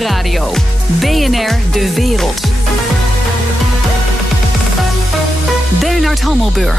Nieuwsradio. BNR De Wereld.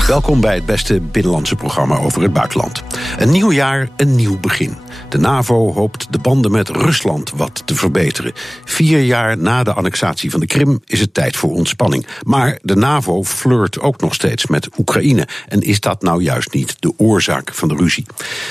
Welkom bij het beste binnenlandse programma over het buitenland. Een nieuw jaar, een nieuw begin. De NAVO hoopt de banden met Rusland wat te verbeteren. Vier jaar na de annexatie van de Krim is het tijd voor ontspanning. Maar de NAVO flirt ook nog steeds met Oekraïne. En is dat nou juist niet de oorzaak van de ruzie?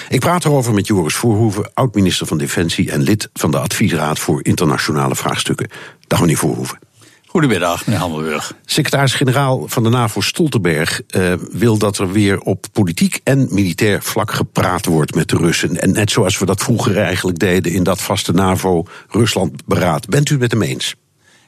Ik praat erover met Joris Voorhoeven, oud-minister van Defensie en lid van de Adviesraad voor Internationale Vraagstukken. Dag meneer Voorhoeven. Goedemiddag, meneer Hammelburg. Secretaris-generaal van de NAVO Stoltenberg uh, wil dat er weer op politiek en militair vlak gepraat wordt met de Russen. En net zoals we dat vroeger eigenlijk deden in dat vaste NAVO-Rusland-beraad. Bent u het met hem eens?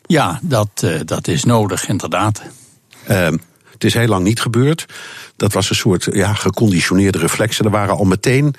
Ja, dat, uh, dat is nodig, inderdaad. Uh, het is heel lang niet gebeurd. Dat was een soort ja, geconditioneerde reflexen. Er waren al meteen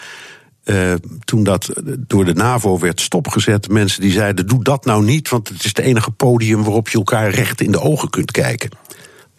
uh, toen dat door de NAVO werd stopgezet, mensen die zeiden: doe dat nou niet, want het is het enige podium waarop je elkaar recht in de ogen kunt kijken.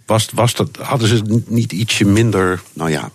Was, was dat, hadden ze niet ietsje minder, nou ja,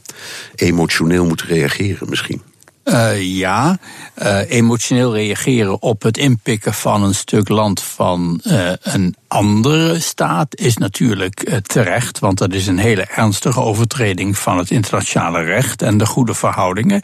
emotioneel moeten reageren misschien? Uh, ja, uh, emotioneel reageren op het inpikken van een stuk land van uh, een andere staat is natuurlijk terecht, want dat is een hele ernstige overtreding van het internationale recht en de goede verhoudingen.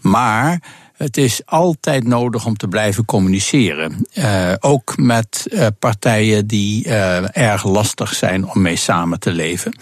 Maar het is altijd nodig om te blijven communiceren. Uh, ook met uh, partijen die uh, erg lastig zijn om mee samen te leven.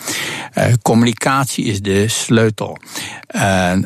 communicatie is de sleutel.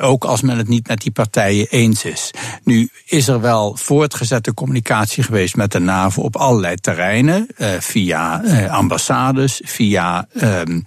ook als men het niet met die partijen eens is. Nu is er wel voortgezette communicatie geweest met de NAVO op allerlei terreinen. via ambassades, via ehm,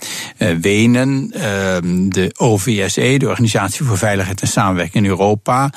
Wenen, ehm, de OVSE, de Organisatie voor Veiligheid en Samenwerking in Europa.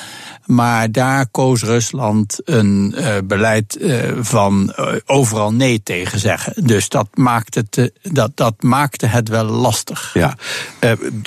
Maar daar koos Rusland een uh, beleid uh, van uh, overal nee tegen zeggen. Dus dat maakte het, dat, dat maakte het wel lastig. Ja,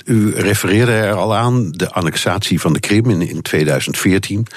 u refereerde er al aan, de annexatie van de Krim in, in 2014.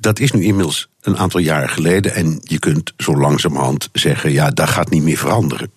dat is nu inmiddels een aantal jaren geleden. En je kunt zo langzamerhand zeggen, ja, dat gaat niet meer veranderen.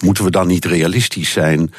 moeten we dan niet realistisch zijn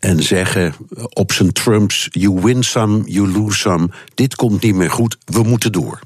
en zeggen op zijn Trumps: you win some, you lose some. Dit komt niet meer goed, we moeten door.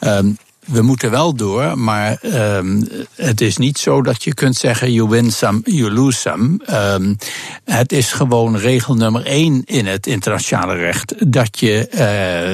Um, we moeten wel door, maar um, het is niet zo dat je kunt zeggen: you win some, you lose some. Um, het is gewoon regel nummer één in het internationale recht dat je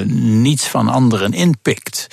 uh, niets van anderen inpikt.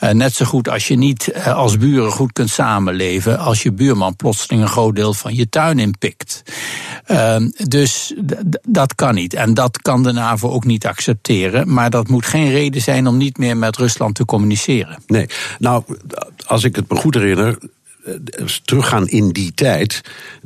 Uh, net zo goed als je niet uh, als buren goed kunt samenleven als je buurman plotseling een groot deel van je tuin inpikt. Uh, dus dat kan niet. En dat kan de NAVO ook niet accepteren. Maar dat moet geen reden zijn om niet meer met Rusland te communiceren. Nee, nou, als ik het me goed herinner, teruggaan in die tijd,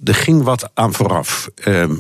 er ging wat aan vooraf.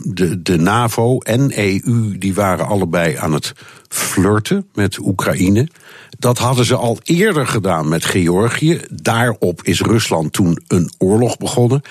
De, de NAVO en EU die waren allebei aan het flirten met Oekraïne. Dat hadden ze al eerder gedaan met Georgië. Daarop is Rusland toen een oorlog begonnen.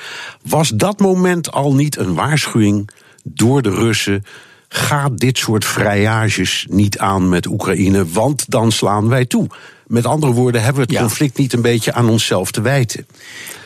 Was dat moment al niet een waarschuwing door de Russen? Ga dit soort vrijages niet aan met Oekraïne, want dan slaan wij toe. Met andere woorden, hebben we het conflict niet een beetje aan onszelf te wijten?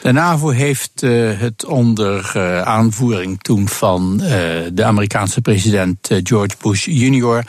De NAVO heeft uh, het onder uh, aanvoering toen van uh, de Amerikaanse president George Bush Jr.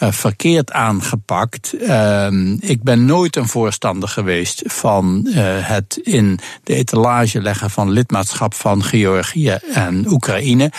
verkeerd aangepakt. Ehm, ik ben nooit een voorstander geweest van het in de etalage leggen van lidmaatschap van Georgië en Oekraïne,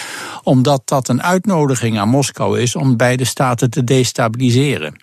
omdat dat een uitnodiging aan Moskou is om beide staten te destabiliseren.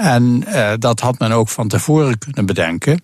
En uh, dat had men ook van tevoren kunnen bedenken.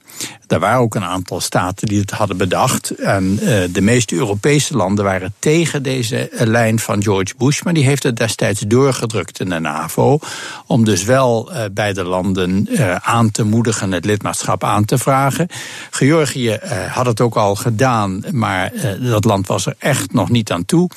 Er waren ook een aantal staten die het hadden bedacht. En uh, de meeste Europese landen waren tegen deze lijn van George Bush. Maar die heeft het destijds doorgedrukt in de NAVO. Om dus wel uh, beide landen aan te moedigen het lidmaatschap aan te vragen. Georgië had het ook al gedaan, maar dat land was er echt nog niet aan toe.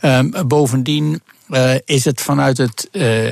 Ehm, bovendien uh, is het vanuit het uh,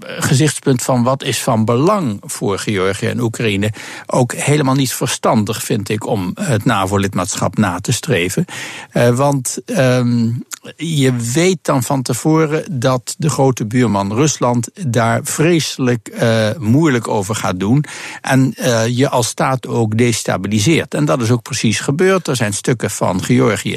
gezichtspunt van wat is van belang voor Georgië en Oekraïne ook helemaal niet verstandig, vind ik, om het NAVO-lidmaatschap na te streven. Uh, want um, je weet dan van tevoren dat de grote buurman Rusland daar vreselijk moeilijk over gaat doen en je als staat ook destabiliseert. En dat is ook precies gebeurd. Er zijn stukken van Georgië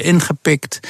ingepikt.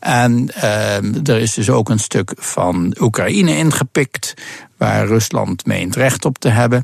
En uh, er is dus ook een stuk van Oekraïne ingepikt. Waar Rusland meent recht op te hebben.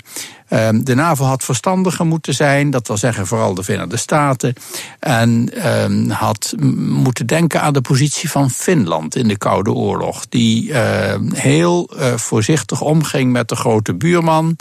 Ehm, de NAVO had verstandiger moeten zijn, dat wil zeggen vooral de Verenigde Staten. En ehm, had moeten denken aan de positie van Finland in de Koude Oorlog, die ehm, heel uh, voorzichtig omging met de grote buurman.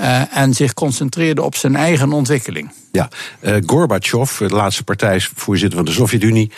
Uh, en zich concentreerde op zijn eigen ontwikkeling. Ja, uh, Gorbachev, de laatste partijvoorzitter van de Sovjet-Unie,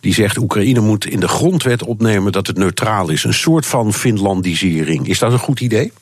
die zegt Oekraïne moet in de grondwet opnemen dat het neutraal is. Een soort van Finlandisering. Is dat een goed idee?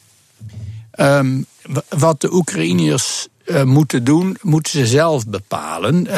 Um, wat de Oekraïners uh, moeten doen, moeten ze zelf bepalen. Uh,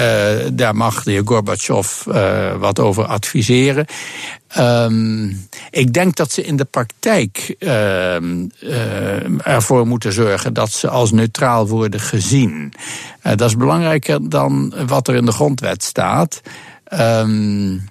daar mag de heer Gorbachev uh, wat over adviseren. Um, ik denk dat ze in de praktijk ehm, ervoor moeten zorgen dat ze als neutraal worden gezien. dat is belangrijker dan wat er in de grondwet staat. Um,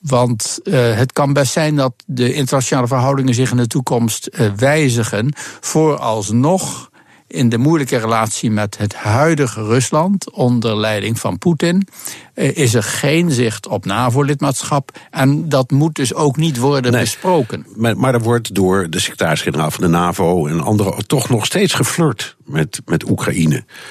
want het kan best zijn dat de internationale verhoudingen zich in de toekomst uh, wijzigen. Vooralsnog in de moeilijke relatie met het huidige Rusland onder leiding van Poetin uh, is er geen zicht op NAVO-lidmaatschap. En dat moet dus ook niet worden nee, besproken. Maar, maar er wordt door de secretaris-generaal van de NAVO en anderen toch nog steeds geflirt met, met Oekraïne.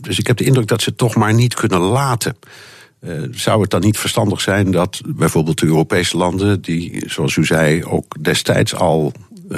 dus ik heb de indruk dat ze het toch maar niet kunnen laten. Uh, zou het dan niet verstandig zijn dat bijvoorbeeld de Europese landen, die, zoals u zei, ook destijds al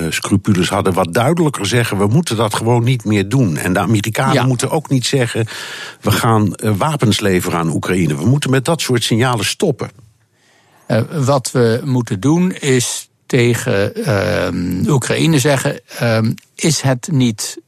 scrupules hadden, wat duidelijker zeggen: we moeten dat gewoon niet meer doen. En de Amerikanen ja. moeten ook niet zeggen: we gaan uh, wapens leveren aan Oekraïne. We moeten met dat soort signalen stoppen. wat we moeten doen is tegen ehm, Oekraïne zeggen: ehm, is het niet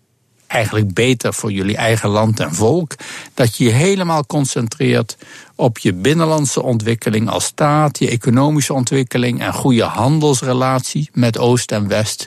eigenlijk beter voor jullie eigen land en volk. Dat je je helemaal concentreert op je binnenlandse ontwikkeling als staat, je economische ontwikkeling en goede handelsrelatie met Oost en West.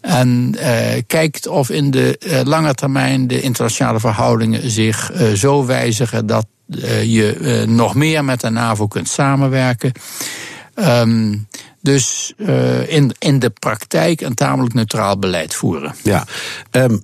En uh, kijkt of in de uh, lange termijn de internationale verhoudingen zich uh, zo wijzigen dat je nog meer met de NAVO kunt samenwerken. Um, dus in, in de praktijk een tamelijk neutraal beleid voeren. Ja, um,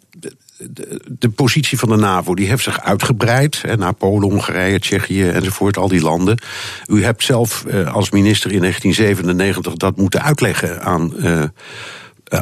de, positie van de NAVO die heeft zich uitgebreid. Hè, naar Polen, Hongarije, Tsjechië enzovoort, al die landen. U hebt zelf eh, als minister in 1997 dat moeten uitleggen aan, uh, uh,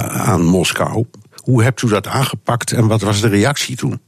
aan Moskou. Hoe hebt u dat aangepakt en wat was de reactie toen?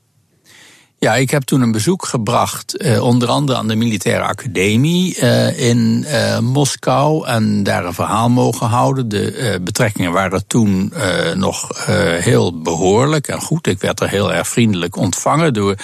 Ja, ik heb toen een bezoek gebracht, eh, onder andere aan de militaire academie eh, in eh, Moskou. En daar een verhaal mogen houden. De betrekkingen waren toen nog heel behoorlijk en goed. Ik werd er heel erg vriendelijk ontvangen door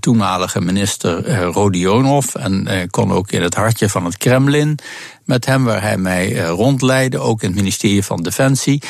toenmalige minister Rodionov. En kon ook in het hartje van het Kremlin met hem, waar hij mij uh, rondleidde, ook in het ministerie van Defensie.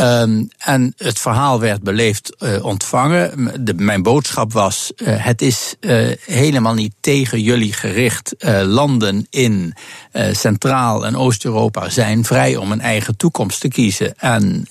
Um, en het verhaal werd beleefd ontvangen. Mijn boodschap was: het is helemaal niet tegen jullie gericht. landen in Centraal- en Oost-Europa zijn vrij om een eigen toekomst te kiezen. En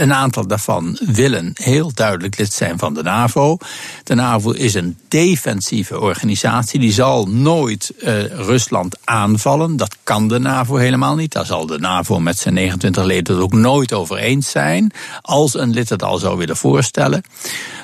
een aantal daarvan willen heel duidelijk lid zijn van de NAVO. De NAVO is een defensieve organisatie. Die zal nooit Rusland aanvallen. Dat kan de NAVO helemaal niet. Daar zal de NAVO met zijn 29 leden het ook nooit over eens zijn. Als een lid het al zou willen voorstellen.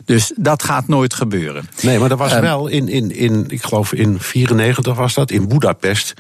Dus dat gaat nooit gebeuren. Nee, maar er was um, wel in, in, in, ik geloof in 94 was dat, in Budapest.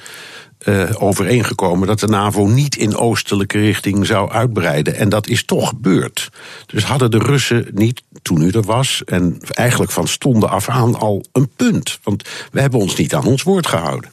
Uh, overeengekomen dat de NAVO niet in oostelijke richting zou uitbreiden. En dat is toch gebeurd. Dus hadden de Russen niet, toen u er was, en eigenlijk van stonden af aan al een punt. Want we hebben ons niet aan ons woord gehouden.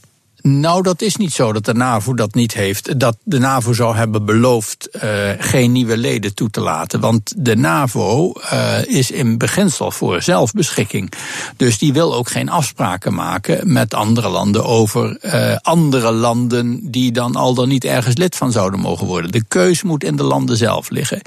Nou, dat is niet zo dat de NAVO dat niet heeft. Dat de NAVO zou hebben beloofd uh, geen nieuwe leden toe te laten. Want de NAVO uh, is in beginsel voor zelfbeschikking. Dus die wil ook geen afspraken maken met andere landen over uh, andere landen die dan al dan niet ergens lid van zouden mogen worden. De keus moet in de landen zelf liggen.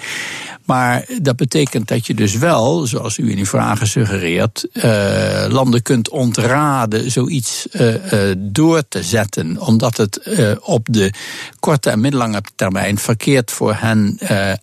Maar dat betekent dat je dus wel, zoals u in uw vragen suggereert, uh, landen kunt ontraden zoiets uh, uh, door te zetten, omdat het op de korte en middellange termijn verkeerd voor hen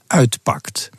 uitpakt.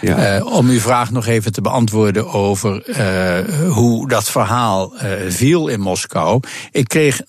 Ja. Uh, om uw vraag nog even te beantwoorden over uh, hoe dat verhaal uh, viel in Moskou. Ik kreeg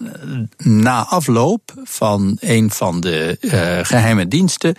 na afloop van een van de geheime diensten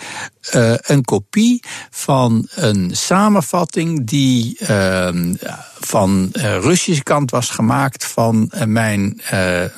een kopie van een samenvatting die van Russische kant was gemaakt van mijn,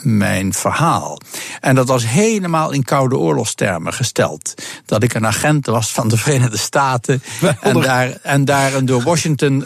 mijn verhaal. En dat was helemaal in Koude Oorlogstermen gesteld. Dat ik een agent was van de Verenigde Staten. en, daar, en daar een door Washington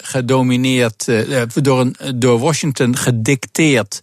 gedomineerd, door een door Washington gedicteerd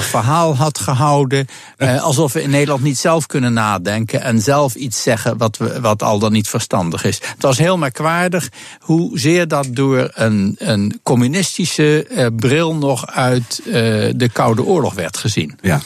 verhaal had gehouden. alsof we in Nederland niet zelf kunnen nadenken en zelf iets zeggen wat, we, wat al dan niet verstandig is. Het was heel merkwaardig hoezeer dat door een, een communistische uh, bril nog uit uh, de Koude Oorlog werd gezien. Ja.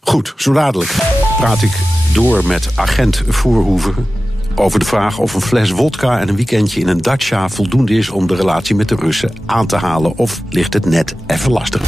Goed, zo dadelijk praat ik door met agent Voorhoeven over de vraag of een fles wodka en een weekendje in een dacha voldoende is om de relatie met de Russen aan te halen. Of ligt het net even lastig?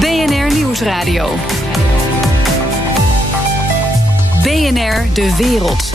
BNR Nieuwsradio. BNR De Wereld.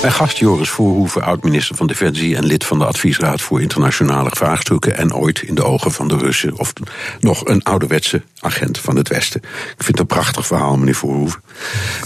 Mijn gast Joris Voorhoeven, oud-minister van Defensie en lid van de Adviesraad voor Internationale Vraagstukken. En ooit in de ogen van de Russen, of nog een ouderwetse agent van het Westen. Ik vind het een prachtig verhaal, meneer Voorhoeven.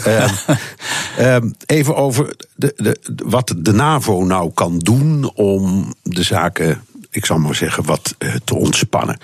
uh, even over de, de, wat de NAVO nou kan doen om de zaken ik zal maar zeggen, wat uh, te ontspannen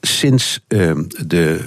sinds uh, de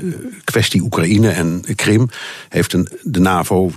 kwestie Oekraïne en Krim heeft een, de NAVO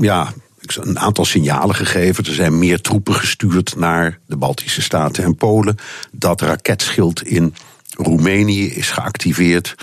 ja, een aantal signalen gegeven. Er zijn meer troepen gestuurd naar de Baltische Staten en Polen. Dat raketschild in Roemenië is geactiveerd.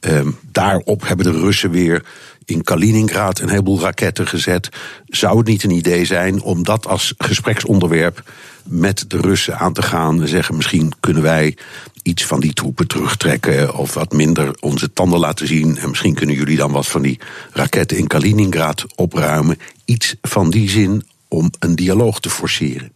Uh, daarop hebben de Russen weer in Kaliningrad een heleboel raketten gezet. Zou het niet een idee zijn om dat als gespreksonderwerp met de Russen aan te gaan en zeggen: misschien kunnen wij iets van die troepen terugtrekken of wat minder onze tanden laten zien. En misschien kunnen jullie dan wat van die raketten in Kaliningrad opruimen. Iets van die zin om een dialoog te forceren.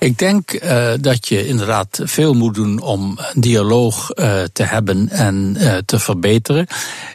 Ik denk uh, dat je inderdaad veel moet doen om dialoog uh, te hebben en uh, te verbeteren.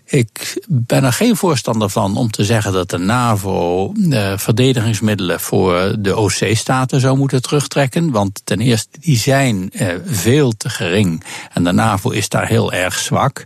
Ik ben er geen voorstander van om te zeggen dat de NAVO verdedigingsmiddelen voor de OC-staten zou moeten terugtrekken. Want ten eerste, die zijn veel te gering. En de NAVO is daar heel erg zwak.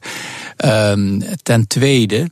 Um, ten tweede,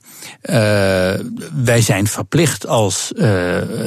wij zijn verplicht als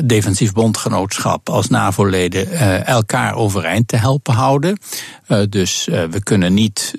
defensief bondgenootschap, als NAVO-leden, uh, elkaar overeind te helpen houden. dus we kunnen niet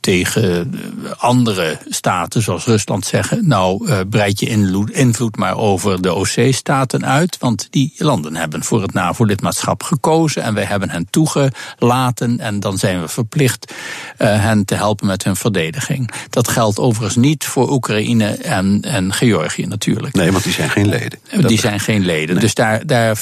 tegen andere staten, zoals Rusland, zeggen: Nou, breid je invloed, invloed maar over de OC-staten uit. Want die landen hebben voor het NAVO-lidmaatschap gekozen en wij hebben hen toegelaten. En dan zijn we verplicht hen te helpen met hun verdediging. Dat geldt overigens niet voor Oekraïne en, en Georgië natuurlijk. Nee, want die zijn geen leden. Die zijn geen leden. Dus daar, daar,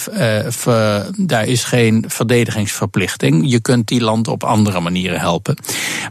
uh, daar is geen verdedigingsverplichting. Je kunt die landen op andere manieren helpen.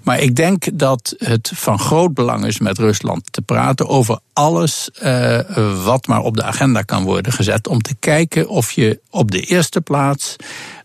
Maar ik denk dat het van groot belang is met Rusland te praten over alles uh, wat maar op de agenda kan worden gezet. Om te kijken of je op de eerste plaats.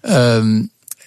Uh,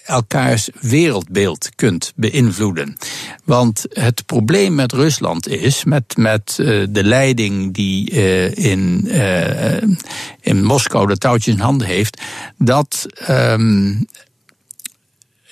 elkaars wereldbeeld kunt beïnvloeden. Want het probleem met Rusland is, met, met uh, de leiding die uh, in, uh, in Moskou de touwtjes in handen heeft, dat um,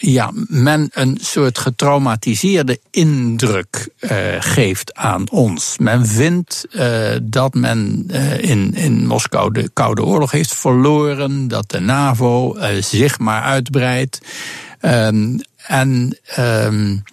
ja, men een soort getraumatiseerde indruk uh, geeft aan ons. Men vindt uh, dat men uh, in, in Moskou de Koude Oorlog heeft verloren, dat de NAVO zich maar uitbreidt. Um, en um,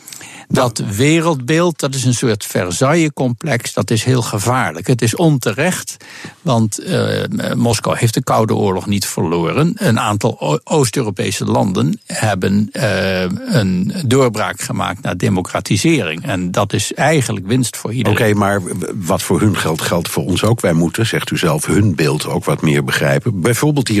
dat wereldbeeld, dat is een soort Versailles-complex, dat is heel gevaarlijk. Het is onterecht, want uh, Moskou heeft de Koude Oorlog niet verloren. Een aantal Oost-Europese landen hebben uh, een doorbraak gemaakt naar democratisering. En dat is eigenlijk winst voor iedereen. Oké, maar wat voor hun geldt, geldt voor ons ook. Wij moeten, zegt u zelf, hun beeld ook wat meer begrijpen. Bijvoorbeeld die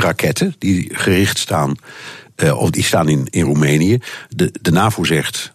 raketten die gericht staan. Uh, of die staan in, in Roemenië. De, NAVO zegt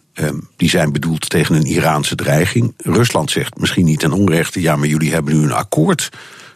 die zijn bedoeld tegen een Iraanse dreiging. Rusland zegt misschien niet ten onrechte, ja, maar jullie hebben nu een akkoord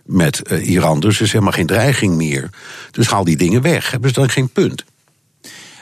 met uh, Iran, dus er is helemaal geen dreiging meer. Dus haal die dingen weg. Hebben ze dan geen punt?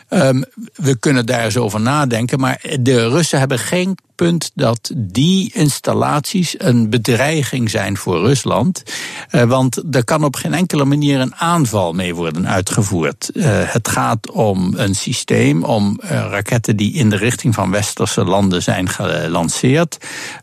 Um, we kunnen daar eens over nadenken, maar de Russen hebben geen punt dat die installaties een bedreiging zijn voor Rusland. Uh, want er kan op geen enkele manier een aanval mee worden uitgevoerd. Uh, het gaat om een systeem, om uh, raketten die in de richting van westerse landen zijn gelanceerd.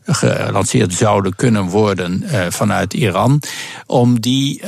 Gelanceerd zouden kunnen worden vanuit Iran. Om die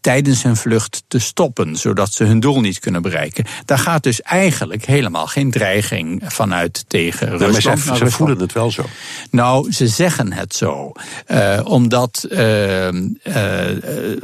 tijdens hun vlucht te stoppen, zodat ze hun doel niet kunnen bereiken. Daar gaat dus eigenlijk helemaal geen dreiging vanuit tegen Rusland. Nee, maar ze, ze voelen het wel zo. Nou, ze zeggen het zo. Uh, omdat uh, uh,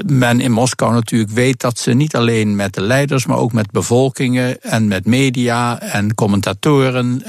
men in Moskou natuurlijk weet dat ze niet alleen met de leiders, maar ook met bevolkingen en met media en commentatoren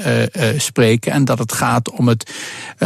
spreken. En dat het gaat om het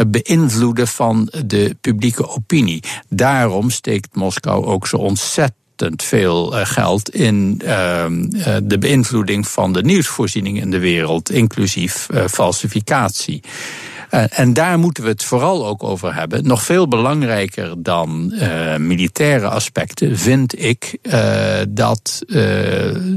beïnvloeden van de publieke opinie. Daarom steekt Moskou ook zo ontzettend veel geld in de beïnvloeding van de nieuwsvoorziening in de wereld, inclusief falsificatie. Uh, en daar moeten we het vooral ook over hebben. Nog veel belangrijker dan militaire aspecten vind ik dat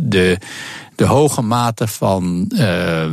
de de hoge mate van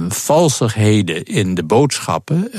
valsigheden in de boodschappen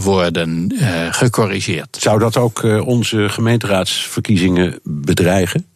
worden gecorrigeerd. Zou dat ook onze gemeenteraadsverkiezingen bedreigen?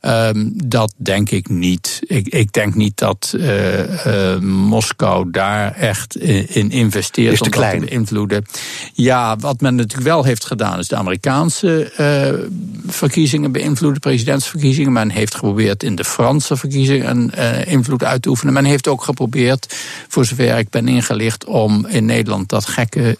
Um, dat denk ik niet. Ik, ik denk niet dat uh, uh, Moskou daar echt in, investeert is te beïnvloeden. Ja, wat men natuurlijk wel heeft gedaan is de Amerikaanse uh, verkiezingen beïnvloeden, presidentsverkiezingen. Men heeft geprobeerd in de Franse verkiezingen invloed uit te oefenen. Men heeft ook geprobeerd, voor zover ik ben ingelicht, om in Nederland dat gekke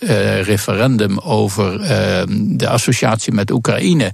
referendum over ehm, de associatie met Oekraïne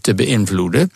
te beïnvloeden.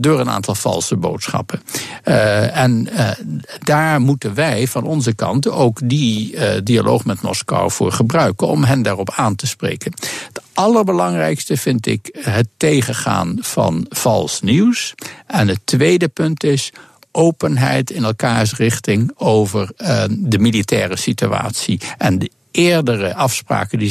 door een een aantal valse boodschappen. Uh, en uh, daar moeten wij van onze kant ook die uh, dialoog met Moskou voor gebruiken om hen daarop aan te spreken. Het allerbelangrijkste vind ik het tegengaan van vals nieuws. En het tweede punt is openheid in elkaars richting over de militaire situatie en de eerdere afspraken die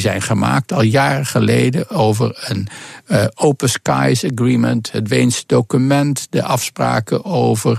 zijn gemaakt, al jaren geleden, over een uh, Open Skies Agreement, het Weens document, de afspraken over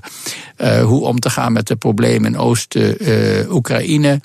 uh, hoe om te gaan met de problemen in Oost-Oekraïne. Uh,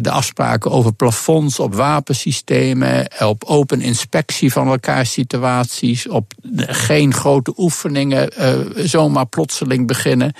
de afspraken over plafonds op wapensystemen, op open inspectie van elkaar situaties, op geen grote oefeningen uh, zomaar plotseling beginnen.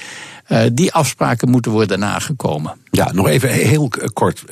Die afspraken moeten worden nagekomen. Ja, nog even heel kort.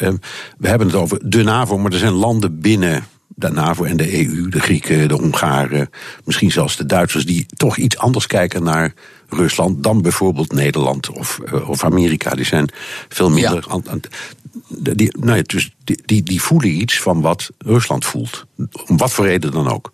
we hebben het over de NAVO, maar er zijn landen binnen de NAVO en de EU, de Grieken, de Hongaren, misschien zelfs de Duitsers, die toch iets anders kijken naar Rusland dan bijvoorbeeld Nederland of, of Amerika. Die zijn veel minder. Ja. Die, nou ja, dus die, die, die voelen iets van wat Rusland voelt. Om wat voor reden dan ook.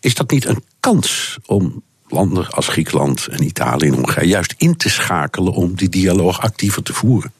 Is dat niet een kans om landen als Griekenland en Italië en Hongarije juist in te schakelen om die dialoog actiever te voeren?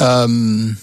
Um,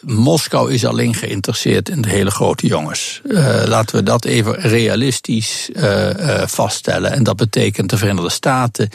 Moskou is alleen geïnteresseerd in de hele grote jongens. Uh, laten we dat even realistisch uh, uh, vaststellen. En dat betekent de Verenigde Staten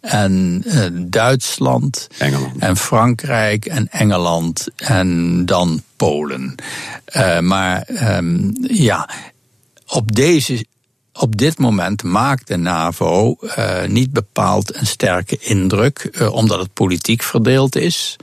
en Duitsland Engeland. en Frankrijk en Engeland en dan Polen. maar um, ja, op deze op dit moment maakt de NAVO uh, niet bepaald een sterke indruk, uh, omdat het politiek verdeeld is.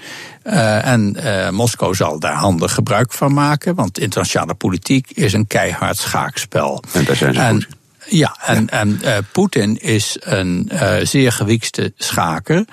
Uh, en Moskou zal daar handig gebruik van maken, want internationale politiek is een keihard schaakspel. En daar zijn ze en, goed. Ja, en, en uh, Poetin is een uh, zeer gewiekste schaker.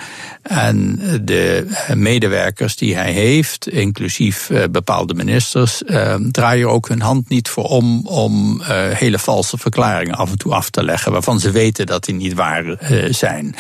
En de medewerkers die hij heeft, inclusief uh, bepaalde ministers, draaien ook hun hand niet voor om om hele valse verklaringen af en toe af te leggen, waarvan ze weten dat die niet waar zijn.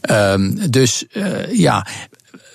Ehm, dus ja,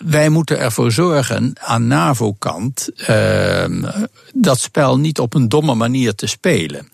wij moeten ervoor zorgen aan NAVO-kant uh, dat spel niet op een domme manier te spelen.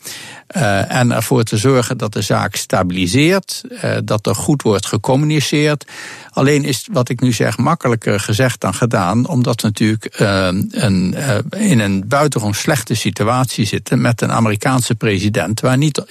Uh, en ervoor te zorgen dat de zaak stabiliseert, uh, dat er goed wordt gecommuniceerd. Alleen is wat ik nu zeg makkelijker gezegd dan gedaan, omdat we natuurlijk uh, een, in een buitengewoon slechte situatie zitten met een Amerikaanse president waar niet,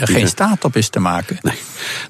geen staat op is te maken. Nee.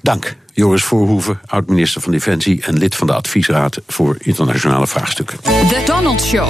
Dank. Joris Voorhoeven, oud-minister van Defensie en lid van de adviesraad voor internationale vraagstukken. The Donald Show.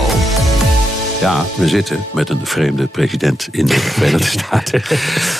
Ja, we zitten met een vreemde president in de Verenigde Staten.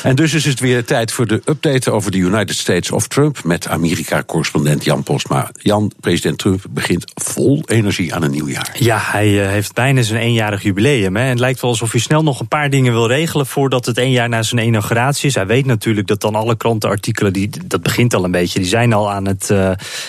En dus is het weer tijd voor de update over de United States of Trump met Amerika-correspondent Jan Postma. Jan, president Trump begint vol energie aan een nieuw jaar. Ja, hij eh, heeft bijna zijn eenjarig jubileum. Hè. En het lijkt wel alsof hij snel nog een paar dingen wil regelen voordat het één jaar na zijn inauguratie is. Hij weet natuurlijk dat dan alle krantenartikelen, die, dat begint al een beetje, die zijn al aan het, uh,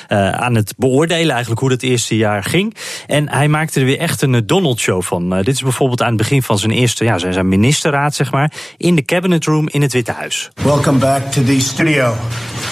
uh, aan het beoordelen eigenlijk hoe dat eerste jaar ging. En hij maakte er weer echt een Donald-show van. dit is bijvoorbeeld aan het begin van zijn eerste, ja, zijn ministerraad, zeg maar, in de cabinet room in het Witte Huis. Welcome back to the studio.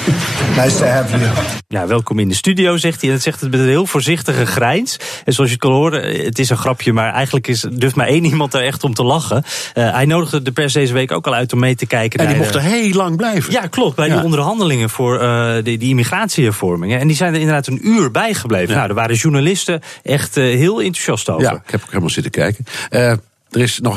Nice to have you. Ja, welkom in de studio, zegt hij. En dat zegt het met een heel voorzichtige grijns. En zoals je kan horen, het is een grapje, maar eigenlijk is, durft maar één iemand er echt om te lachen. Uh, hij nodigde de pers deze week ook al uit om mee te kijken. En die mocht er heel lang blijven. Ja, klopt. Bij ja. die onderhandelingen voor uh, die, die immigratiehervormingen. En die zijn er inderdaad een uur bijgebleven. Ja. Nou, er waren journalisten echt uh, heel enthousiast over. Ja, ik heb ook helemaal zitten kijken. Uh, er is nog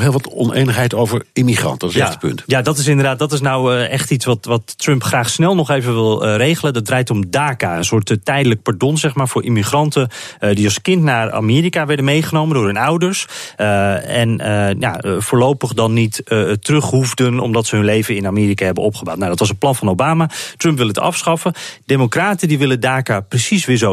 heel wat oneenigheid over immigranten. Dat is ja, echt het punt. Ja, dat is inderdaad. Dat is nou uh, echt iets wat, wat Trump graag snel nog even wil uh, regelen. Dat draait om DACA. Een soort uh, tijdelijk pardon, zeg maar, voor immigranten. die als kind naar Amerika werden meegenomen door hun ouders. en ja, voorlopig dan niet terug hoefden. omdat ze hun leven in Amerika hebben opgebouwd. Nou, dat was een plan van Obama. Trump wil het afschaffen. Democraten die willen DACA precies weer zo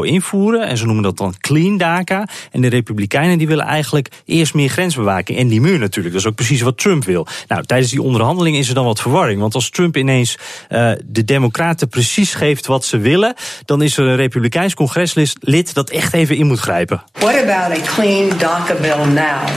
invoeren. En ze noemen dat dan clean DACA. En de Republikeinen die willen eigenlijk eerst meer grensbewaking. En die muur natuurlijk. Dat is ook precies wat Trump wil. Nou, tijdens die onderhandeling is er dan wat verwarring. Want als Trump ineens uh, de Democraten precies geeft wat ze willen, dan is er een Republikeins congreslid dat echt even in moet grijpen. What about a clean DACA bill now?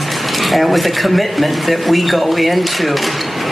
And with a commitment that we go into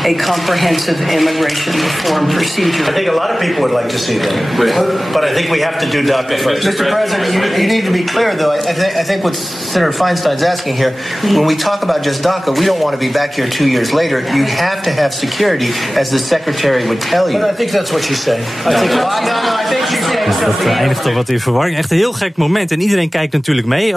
a comprehensive immigration reform procedure. I think a lot of people would like to see that. But I think we have to do DACA first. Mr. President, you, you need to be clear, though. I, th- I think what Senator Feinstein's asking here, when we talk about just DACA, we don't want to be back here two years later. You have to have security, as the Secretary would tell you. But I think that's what she's saying. I think, no, no, I think she's saying dus dat eindigt toch wat in verwarring. Echt een heel gek moment. En iedereen kijkt natuurlijk mee.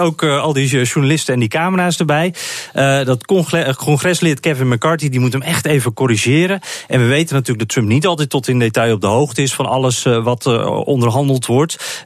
Ook uh, al die journalisten en die camera's erbij. Uh, dat congres, congreslid Kevin McCarthy die moet hem echt even corrigeren. En we weten natuurlijk dat Trump niet altijd tot in detail op de hoogte is van alles uh, wat onderhandeld wordt.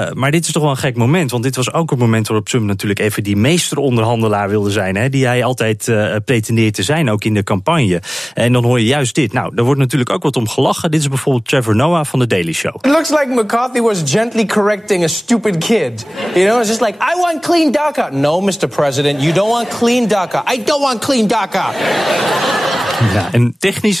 maar dit is toch wel een gek moment. Want dit was ook het moment waarop Trump natuurlijk even die meesteronderhandelaar wilde zijn. Hè, die hij altijd pretendeert te zijn, ook in de campagne. En dan hoor je juist dit. Nou, daar wordt natuurlijk ook wat om gelachen. Dit is bijvoorbeeld Trevor Noah van The Daily Show. It looks like McCarthy was gently correcting a stupid kid. You know, it's just like, I want clean DACA. No, Mr. President, you don't want clean DACA. I don't want clean DACA. Ja, en technisch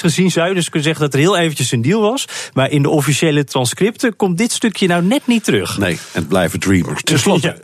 gezien zou je dus kunnen zeggen dat er heel eventjes een deal was. Maar in de officiële transcripten komt dit stukje nou net niet terug. Nee, het blijven dreamers. Ten slotte,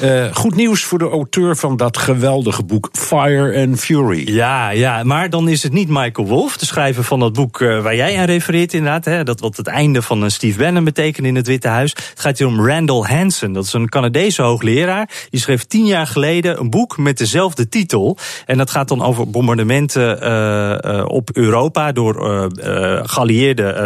ja. uh, goed nieuws voor de auteur van dat geweldige boek Fire and Fury. Ja, ja, maar dan is het niet Michael Wolff, de schrijver van dat boek uh, waar jij aan refereert inderdaad. Hè, dat wat het einde van uh, Steve Bannon betekent in het Witte Huis. Het gaat hier om Randall Hansen. Dat is een Canadese hoogleraar. Die schreef tien jaar geleden een boek met dezelfde titel. En dat gaat dan over bombardementen uh, op Europa door uh, geallieerde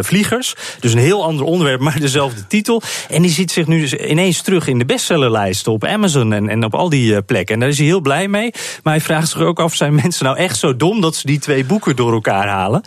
vliegers. Dus een heel ander onderwerp, maar dezelfde titel. En die ziet zich nu dus ineens terug in de bestsellerlijsten op Amazon en, en op al die plekken. En daar is hij heel blij mee. Maar hij vraagt zich ook af: zijn mensen nou echt zo dom dat ze die twee boeken door elkaar halen?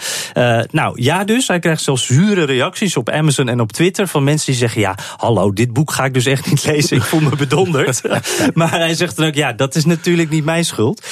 nou ja, dus. Hij krijgt zelfs zure reacties op Amazon en op Twitter van mensen die zeggen: ja, hallo, dit boek ga ik dus echt niet lezen. Ik voel me bedonderd. maar hij zegt dan ook: ja, dat is natuurlijk niet mijn schuld.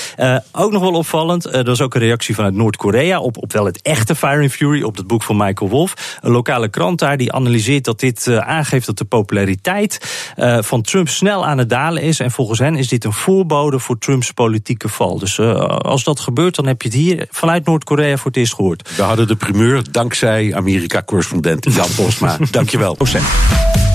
ook nog wel opvallend, er was ook een reactie vanuit Noord-Korea op, op wel het echte Fire and Fury, op het boek van Michael Wolff. Een lokale krant daar die analyseert dat dit uh, aangeeft dat de populariteit uh, van Trump snel aan het dalen is. En volgens hen is dit een voorbode voor Trumps politieke val. Dus uh, als dat gebeurt, dan heb je het hier vanuit Noord-Korea voor het eerst gehoord. We hadden de primeur dankzij Amerika-correspondent Jan Postma. Dankjewel.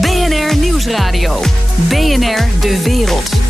BNR Nieuwsradio. BNR De Wereld.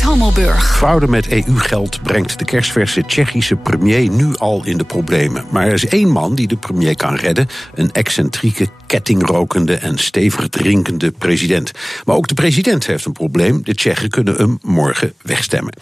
Bernard Hammelburg. Met EU-geld brengt de kerstverse Tsjechische premier nu al in de problemen. Maar er is één man die de premier kan redden: een excentrieke, kettingrokende en stevig drinkende president. Maar ook de president heeft een probleem. De Tsjechen kunnen hem morgen wegstemmen.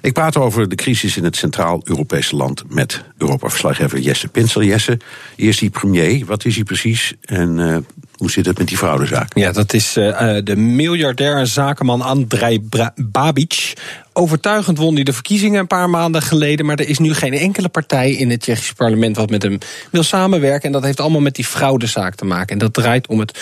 Ik praat over de crisis in het Centraal-Europese land met Europa-verslaggever Jesse Pinsel. Jesse, eerst die premier, wat is hij precies en uh, hoe zit het met die fraudezaak? Ja, dat is uh, de miljardair zakenman Andrei Babic overtuigend won hij de verkiezingen een paar maanden geleden. Maar er is nu geen enkele partij in het Tsjechische parlement wat met hem wil samenwerken. En dat heeft allemaal met die fraudezaak te maken. En dat draait om het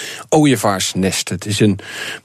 Ooievaarsnest. Het is een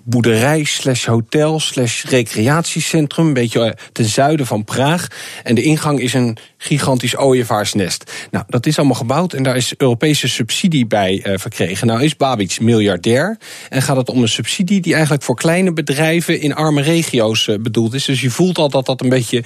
boerderij slash hotel slash recreatiecentrum. Een beetje eh, ten zuiden van Praag. En de ingang is een gigantisch ooievaarsnest. Nou, dat is allemaal gebouwd en daar is Europese subsidie bij uh, verkregen. Nou is Babic miljardair en gaat het om een subsidie die eigenlijk voor kleine bedrijven in arme regio's uh, bedoeld is. Dus je voelt al dat dat een beetje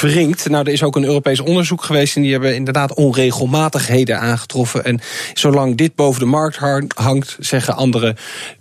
wringt. Nou, er is ook een Europees onderzoek geweest en die hebben inderdaad onregelmatigheden aangetroffen. En zolang dit boven de markt hangt, zeggen andere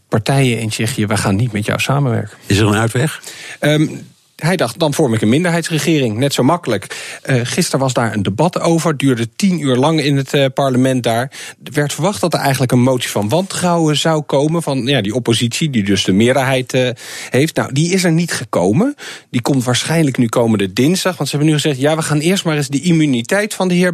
partijen in Tsjechië: we gaan niet met jou samenwerken. Is er een uitweg? Um, hij dacht, dan vorm ik een minderheidsregering. Net zo makkelijk. Uh, gisteren was daar een debat over. Duurde tien uur lang in het uh, parlement daar. Er werd verwacht dat er eigenlijk een motie van wantrouwen zou komen. Van ja, die oppositie, die dus de meerderheid uh, heeft. Nou, die is er niet gekomen. Die komt waarschijnlijk nu komende dinsdag. Want ze hebben nu gezegd, ja, we gaan eerst maar eens de immuniteit van de heer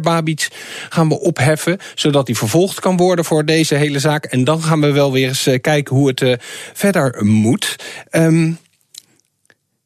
Babic gaan we opheffen. Zodat hij vervolgd kan worden voor deze hele zaak. En dan gaan we wel weer eens kijken hoe het verder moet. Um,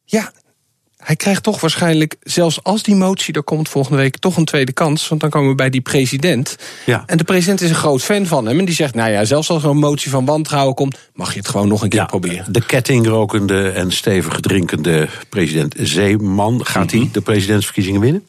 ja, hij krijgt toch waarschijnlijk, zelfs als die motie er komt volgende week, toch een tweede kans. Want dan komen we bij die president. Ja. En de president is een groot fan van hem. En die zegt, nou ja, zelfs als er een motie van wantrouwen komt, mag je het gewoon nog een keer proberen. De kettingrokende en stevig drinkende president Zeeman, gaat hij mhm. de presidentsverkiezingen winnen?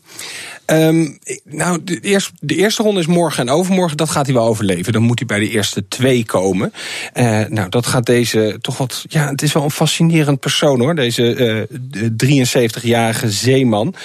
Um, nou, de eerste, de eerste ronde is morgen en overmorgen. Dat gaat hij wel overleven. Dan moet hij bij de eerste twee komen. Uh, nou, dat gaat deze toch wat. Ja, het is wel een fascinerend persoon hoor. Deze uh, 73-jarige zeeman.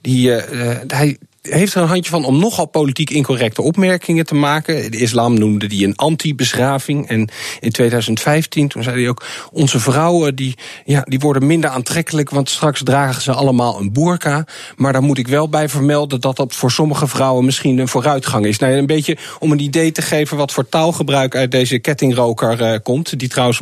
Die, uh, hij heeft er een handje van om nogal politiek incorrecte opmerkingen te maken. De islam noemde die een anti-beschaving. En in 2015, toen zei hij ook... onze vrouwen die, ja, die worden minder aantrekkelijk... want straks dragen ze allemaal een boerka. Maar daar moet ik wel bij vermelden... dat dat voor sommige vrouwen misschien een vooruitgang is. Nou, een beetje om een idee te geven... wat voor taalgebruik uit deze kettingroker uh, komt. Die trouwens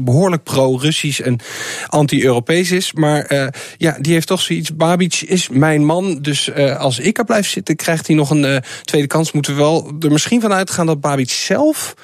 behoorlijk pro-Russisch en anti-Europees is. Maar uh, ja, die heeft toch zoiets... Babic is mijn man, dus uh, als ik er blijf zitten krijgt hij nog een uh, tweede kans. Moeten we wel er misschien van uitgaan dat Babic zelf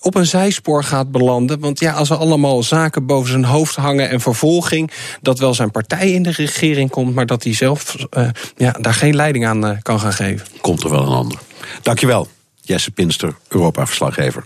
op een zijspoor gaat belanden. Want ja, als er allemaal zaken boven zijn hoofd hangen en vervolging, dat wel zijn partij in de regering komt, maar dat hij zelf uh, ja, daar geen leiding aan uh, kan gaan geven. Komt er wel een ander. Dankjewel, Jesse Pinster, Europa-verslaggever.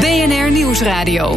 BNR Nieuwsradio.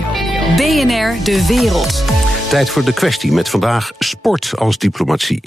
BNR De Wereld. Tijd voor de kwestie met vandaag sport als diplomatie.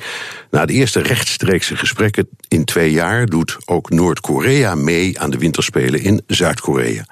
Na de eerste rechtstreekse gesprekken in twee jaar doet ook Noord-Korea mee aan de winterspelen in Zuid-Korea.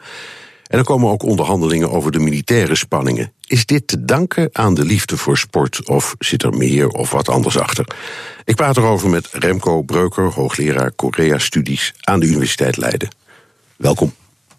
En er komen ook onderhandelingen over de militaire spanningen. Is dit te danken aan de liefde voor sport of zit er meer of wat anders achter? Ik praat erover met Remco Breuker, hoogleraar Korea-studies aan de Universiteit Leiden. Welkom.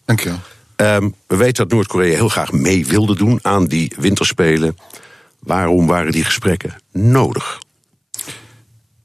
Dankjewel. Um, we weten dat Noord-Korea heel graag mee wilde doen aan die winterspelen. Waarom waren die gesprekken nodig?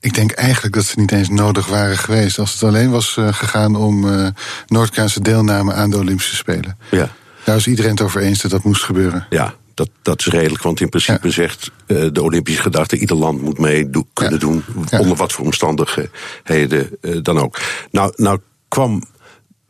Ik denk eigenlijk dat ze niet eens nodig waren geweest. Als het alleen was uh, gegaan om uh, Noord-Koreaanse deelname aan de Olympische Spelen. Ja. Daar is iedereen het over eens dat dat moest gebeuren. Ja, dat, dat is redelijk. Want in principe ja. zegt uh, de Olympische gedachte... ieder land moet mee do kunnen ja. doen. Onder wat voor omstandigheden dan ook. Nou, nou kwam...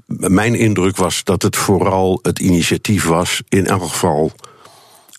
Mijn indruk was dat het vooral het initiatief was... in elk geval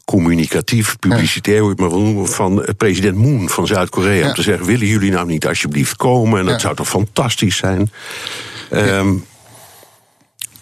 communicatief, publicitair, hoe je het maar wil noemen, van president Moon van Zuid-Korea. Ja. Om te zeggen: willen jullie nou niet alsjeblieft komen? En dat ja. zou toch fantastisch zijn? Um,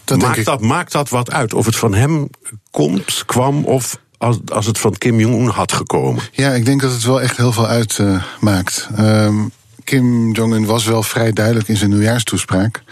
dat maakt, dat, maakt dat wat uit? Of het van hem komt, kwam, of als, als het van Kim Jong-un had gekomen? Ja, ik denk dat het wel echt heel veel uitmaakt. Uh, um, Kim Jong-un was wel vrij duidelijk in zijn nieuwjaarstoespraak.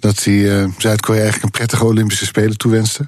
Dat hij uh, Zuid-Korea eigenlijk een prettige Olympische Spelen toewenste.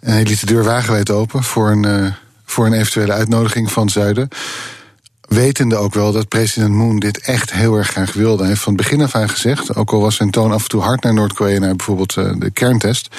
En hij liet de deur wagenwijd open voor een, uh, voor een eventuele uitnodiging van Zuiden. Wetende ook wel dat president Moon dit echt heel erg graag wilde. Hij heeft van het begin af aan gezegd, ook al was zijn toon af en toe hard naar Noord-Korea, naar bijvoorbeeld uh, de kerntest.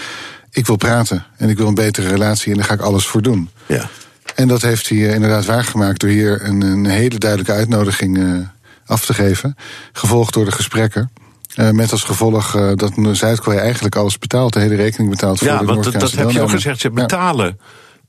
Ik wil praten en ik wil een betere relatie en daar ga ik alles voor doen. Ja. En dat heeft hij inderdaad waargemaakt door hier een, een hele duidelijke uitnodiging af te geven. Gevolgd door de gesprekken. Uh, met als gevolg uh, dat Zuid-Korea eigenlijk alles betaalt, de hele rekening betaalt voor ja, de want dat heb je ook gezegd, ze betalen.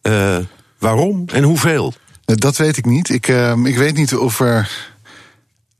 Ja. Uh, waarom en hoeveel? Dat weet ik niet. Ik, ik weet niet of er,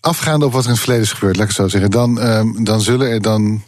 afgaande op wat er in het verleden is gebeurd, laat ik het zo zeggen, dan, dan zullen er dan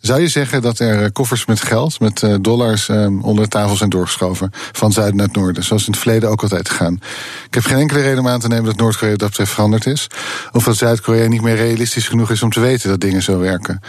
Zou je zeggen dat er eh, koffers met geld, met uh, dollars, um, onder de tafel zijn doorgeschoven? Van zuiden naar het noorden, zoals in het verleden ook altijd gegaan. Ik heb geen enkele reden om aan te nemen dat Noord-Korea dat betreft veranderd is. Of dat Zuid-Korea niet meer realistisch genoeg is om te weten dat dingen zo werken.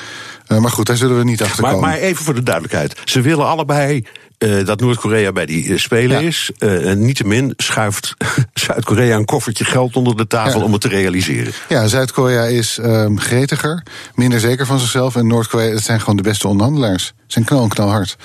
Uh, maar goed, daar zullen we niet achter komen. Maar, maar even voor de duidelijkheid. Ze willen allebei uh, dat Noord-Korea bij die uh, Spelen ja. is. Uh, en niettemin schuift Zuid-Korea een koffertje geld onder de tafel ja. om het te realiseren. Ja, Zuid-Korea is um, gretiger, minder zeker van zichzelf. En Noord-Korea, zijn gewoon de beste onderhandelaars. Zijn knal en knalhard.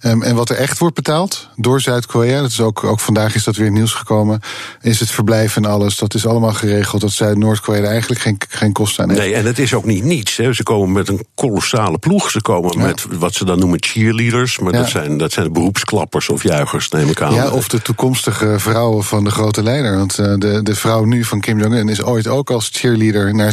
Um, en wat er echt wordt betaald door Zuid-Korea, dat is ook, ook vandaag is dat weer nieuws gekomen, is het verblijf en alles. Dat is allemaal geregeld. Dat Zuid-Noord-Korea eigenlijk geen, geen kosten aan heeft. Nee, en het is ook niet niets. Hè. Ze komen met een kolossale ploeg. Ze komen ja. met wat ze dan noemen cheerleaders. Maar dat zijn, dat zijn beroepsklappers of juichers, neem ik aan. Ja, of de toekomstige vrouwen van de grote leider. Want uh, de, de vrouw nu van Kim Jong-un is ooit ook als cheerleader naar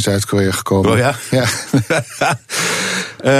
Zuid-Korea gekomen. Oh ja? Ja.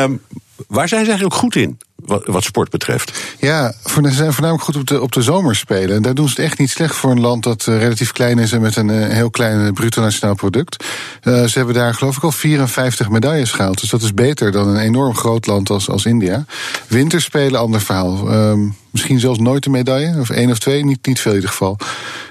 um, waar zijn ze eigenlijk goed in? Wat, sport betreft. Ja, ze zijn voornamelijk goed op de, op de zomerspelen. En daar doen ze het echt niet slecht voor een land dat uh, relatief klein is en met een uh, heel klein bruto nationaal product. Uh, ze hebben daar geloof ik al 54 medailles gehaald. Dus dat is beter dan een enorm groot land als, als India. Winterspelen, ander verhaal. Um, misschien zelfs nooit een medaille, of één of twee, niet, niet veel in ieder geval.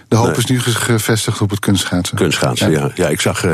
De hoop nee. is nu gevestigd op het kunstschaatsen. Kunstschaatsen, ja. Ja, ja ik zag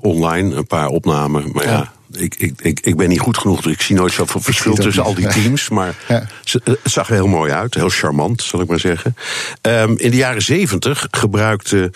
online een paar opnamen, maar ja. ja ik, ik, ik, ik ben niet goed genoeg, dus ik zie nooit zoveel verschil tussen al die teams. Maar ja. het zag er heel mooi uit, heel charmant, zal ik maar zeggen. Um, in de jaren zeventig gebruikte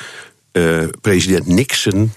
uh, president Nixon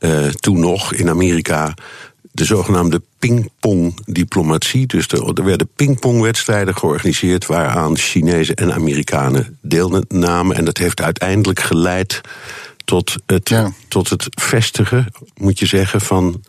uh, toen nog in Amerika de zogenaamde pingpong-diplomatie. Dus er, er werden pingpongwedstrijden georganiseerd waaraan Chinezen en Amerikanen deelnamen. En dat heeft uiteindelijk geleid tot het, ja. tot het vestigen, moet je zeggen, van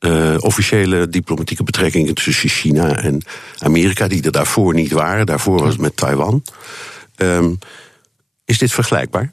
uh, officiële diplomatieke betrekkingen tussen China en Amerika, die er daarvoor niet waren. Daarvoor was het met Taiwan. Um, is dit vergelijkbaar?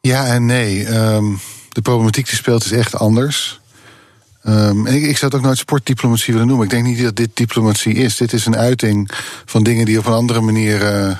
Ja en nee. Um, de problematiek die speelt is echt anders. Um, en ik, ik, zou het ook nooit sportdiplomatie willen noemen. Ik denk niet dat dit diplomatie is. Dit is een uiting van dingen die op een andere manier. Uh,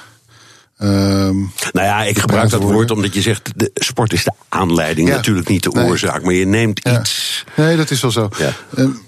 Um, nou ja, ik gebruik dat woord omdat je zegt, de sport is de aanleiding, ja, natuurlijk niet de nee. oorzaak, maar je neemt ja. iets. Nee, dat is wel zo. Ja, um,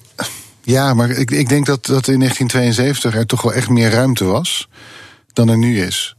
ja maar ik, ik denk dat, dat in 1972 er toch wel echt meer ruimte was dan er nu is.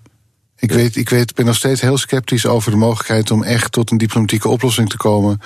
Ik, weet, ik weet, ben nog steeds heel sceptisch over de mogelijkheid om echt tot een diplomatieke oplossing te komen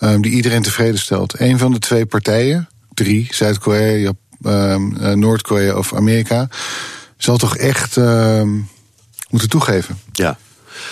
um, die iedereen tevreden stelt. Een van de twee partijen, drie, Zuid-Korea, uh, Noord-Korea of Amerika, zal toch echt moeten toegeven. Ja.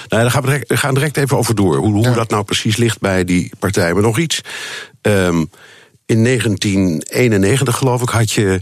Nou, daar gaan we direct, gaan direct even over door. Hoe, hoe ja. dat nou precies ligt bij die partij. Maar nog iets. Um, in 1991, geloof ik, had je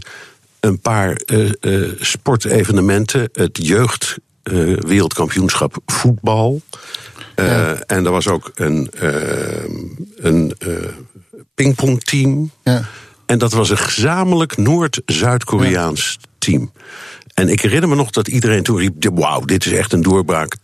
een paar uh, uh, sportevenementen. Het jeugd uh, wereldkampioenschap voetbal. Ja. En er was ook een, een pingpongteam. Ja. En dat was een gezamenlijk Noord-Zuid-Koreaans team. En ik herinner me nog dat iedereen toen riep: Wauw, dit is echt een doorbraak.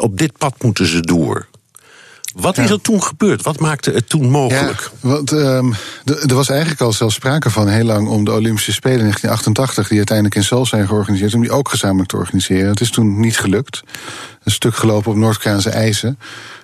Op dit pad moeten ze door. Wat ja. is er toen gebeurd? Wat maakte het toen mogelijk? Ja, want, um, er was eigenlijk al zelfs sprake van heel lang om de Olympische Spelen in 1988, die uiteindelijk in Seoul zijn georganiseerd, om die ook gezamenlijk te organiseren. Het is toen niet gelukt. Een stuk gelopen op Noord-Koreaanse eisen.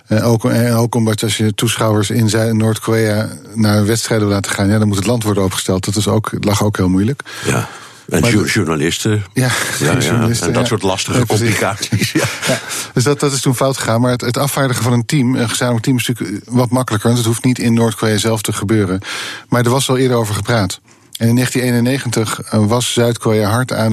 Uh, ook, en ook omdat als je toeschouwers in Noord-Korea naar wedstrijden wil laten gaan, ja, dan moet het land worden opgesteld. Dat is ook, lag ook heel moeilijk. Ja. En maar journalisten. Ja, ja, journalisten, En dat soort lastige complicaties. Ja. Dus dat, dat is toen fout gegaan. Maar het, het afvaardigen van een team, een gezamenlijk team, is natuurlijk wat makkelijker. Want het hoeft niet in Noord-Korea zelf te gebeuren. Maar er was al eerder over gepraat. En in 1991 was Zuid-Korea hard aan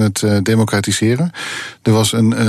het uh, democratiseren. Er was een, uh,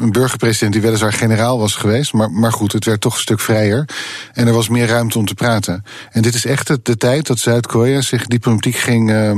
een burgerpresident die weliswaar generaal was geweest. Maar, maar goed, het werd toch een stuk vrijer. En er was meer ruimte om te praten. En dit is echt de, de tijd dat Zuid-Korea zich diplomatiek ging. Uh,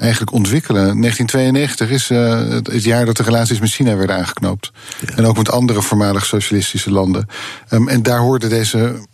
eigenlijk ontwikkelen. 1992 is uh, het jaar dat de relaties met China werden aangeknoopt. Ja. En ook met andere voormalig socialistische landen. Um, en daar hoorde deze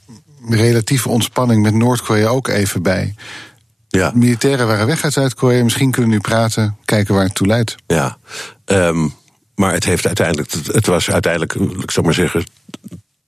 relatieve ontspanning met Noord-Korea ook even bij. Ja. Militairen waren weg uit Zuid-Korea. Misschien kunnen we nu praten, kijken waar het toe leidt. Ja, um, maar het, heeft uiteindelijk, het was uiteindelijk, ik zou maar zeggen,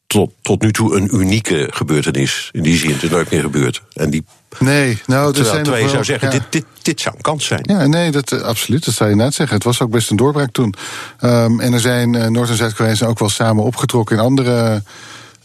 tot, tot nu toe een unieke gebeurtenis. In die zin, het is nooit meer gebeurd. En die Nee, nou, Terwijl zijn twee wel, zou zeggen, ja. dit, dit, dit zou een kans zijn. Ja, nee, dat, uh, absoluut. Dat zou je net zeggen. Het was ook best een doorbraak toen. Um, en er zijn uh, Noord- en Zuid-Korea's ook wel samen opgetrokken in andere,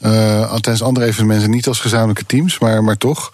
uh, tijdens andere evenementen. Niet als gezamenlijke teams, maar, maar toch.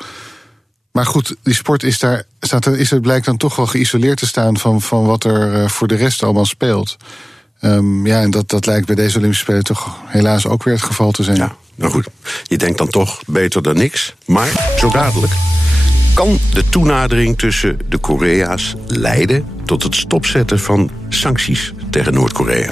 maar goed, die sport is daar, staat er, is het blijkt dan toch wel geïsoleerd te staan van, van wat er uh, voor de rest allemaal speelt. Um, ja, en dat, dat lijkt bij deze Olympische Spelen toch helaas ook weer het geval te zijn. Ja, nou goed, je denkt dan toch beter dan niks. Maar zo dadelijk. Kan de toenadering tussen de Korea's leiden tot het stopzetten van sancties tegen Noord-Korea?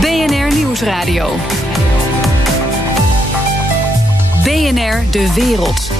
BNR Nieuwsradio. BNR De Wereld.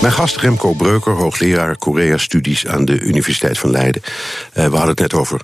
Mijn gast Remco Breuker, hoogleraar Korea-studies aan de Universiteit van Leiden. Uh, we hadden het net over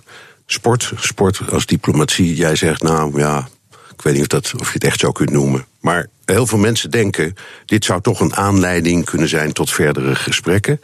sport, sport als diplomatie. Jij zegt, nou ja, ik weet niet of, dat, of je het echt zo kunt noemen. Maar heel veel mensen denken, dit zou toch een aanleiding kunnen zijn tot verdere gesprekken.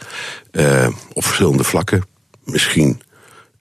Uh, op verschillende vlakken. Misschien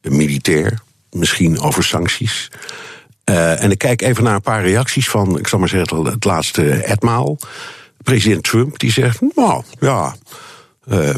militair, misschien over sancties. Uh, en ik kijk even naar een paar reacties van, ik zal maar zeggen, het laatste etmaal. President Trump die zegt, nou ja, uh,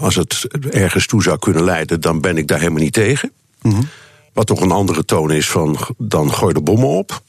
als het ergens toe zou kunnen leiden, dan ben ik daar helemaal niet tegen. Mm -hmm. Wat toch een andere toon is van, dan gooi de bommen op.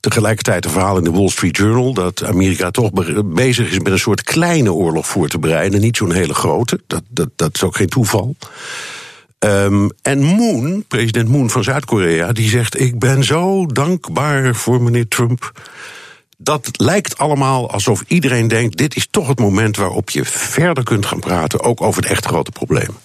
Tegelijkertijd een verhaal in de Wall Street Journal dat Amerika toch bezig is met een soort kleine oorlog voor te bereiden, niet zo'n hele grote. Dat, dat, dat is ook geen toeval. Um, en Moon, president Moon van Zuid-Korea, die zegt: Ik ben zo dankbaar voor meneer Trump. Dat lijkt allemaal alsof iedereen denkt: dit is toch het moment waarop je verder kunt gaan praten, ook over het echt grote probleem.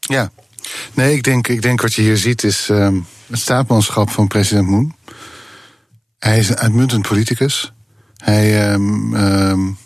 Ja, nee, ik denk, ik denk wat je hier ziet is um, het staatsmanschap van president Moon. Hij is een uitmuntend politicus. Hij um, um,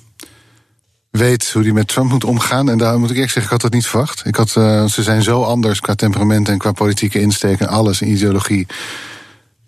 weet hoe hij met Trump moet omgaan. En daar moet ik eerlijk zeggen, ik had dat niet verwacht. Ik had, uh, ze zijn zo anders qua temperament en qua politieke insteek en alles, en ideologie.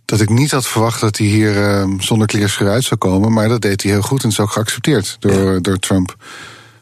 Dat ik niet had verwacht dat hij hier uh, zonder kleerscheur uit zou komen. Maar dat deed hij heel goed en is ook geaccepteerd door, ja. door Trump.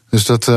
Dus dat,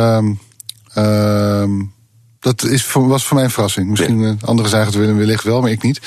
dat is voor, was voor mij een verrassing. Misschien ja. anderen zagen het wellicht wel, maar ik niet.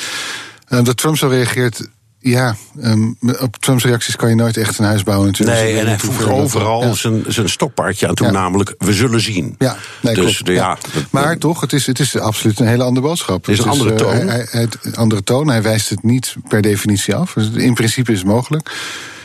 dat Trump zo reageert, ja, um, op Trumps reacties kan je nooit echt een huis bouwen natuurlijk. Nee, en hij voegt overal ja. zijn, zijn stokpaardje aan toe, ja. namelijk we zullen zien. Ja, nee, dus, de, ja, maar toch, het is, het is absoluut een hele andere boodschap. Het is een dus, andere toon. Uh, hij, andere toon, hij wijst het niet per definitie af. Dus in principe is het mogelijk.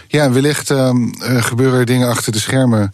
Ja, wellicht um, uh, gebeuren er dingen achter de schermen...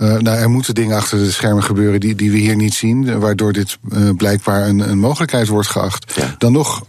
Uh, nou, er moeten dingen achter de schermen gebeuren die, die we hier niet zien, waardoor dit uh, blijkbaar een, een mogelijkheid wordt geacht. Ja. Dan nog,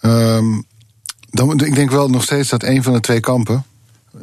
um, dan, ik denk wel nog steeds dat een van de twee kampen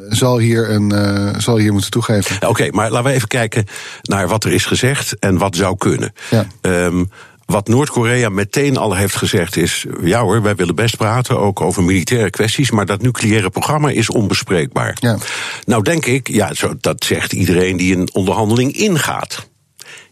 zal hier, een, uh, zal hier moeten toegeven. Oké, okay, maar laten we even kijken naar wat er is gezegd en wat zou kunnen. Ja. Um, wat Noord-Korea meteen al heeft gezegd is: ja hoor, wij willen best praten, ook over militaire kwesties, maar dat nucleaire programma is onbespreekbaar. Ja. Nou, denk ik, ja, zo, dat zegt iedereen die een onderhandeling ingaat.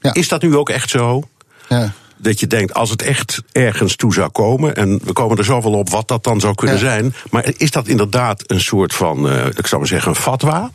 Ja. Is dat nu ook echt zo? Ja. Dat je denkt, als het echt ergens toe zou komen, en we komen er zoveel op wat dat dan zou kunnen Ja. zijn, maar is dat inderdaad een soort van, uh, ik zou maar zeggen, een fatwa?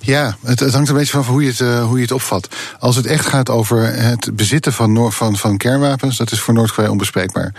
Ja, het, het, hangt een beetje van hoe je, het, uh, hoe je het opvat. Als het echt gaat over het bezitten van, Noor, van, van kernwapens, dat is voor Noord-Korea onbespreekbaar.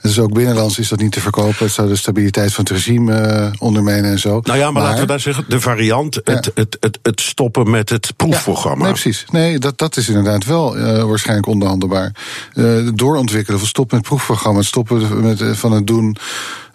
Dus ook binnenlands is dat niet te verkopen. Het zou de stabiliteit van het regime uh, ondermijnen en zo. Nou ja, maar, maar, laten we daar zeggen, de variant, ja. het, het, het, het, stoppen met het proefprogramma. Ja, nee, precies. Nee, dat, dat is inderdaad wel uh, waarschijnlijk onderhandelbaar. Uh, doorontwikkelen van stoppen met het proefprogramma, stoppen met, van het doen,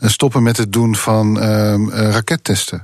stoppen met het doen van rakettesten.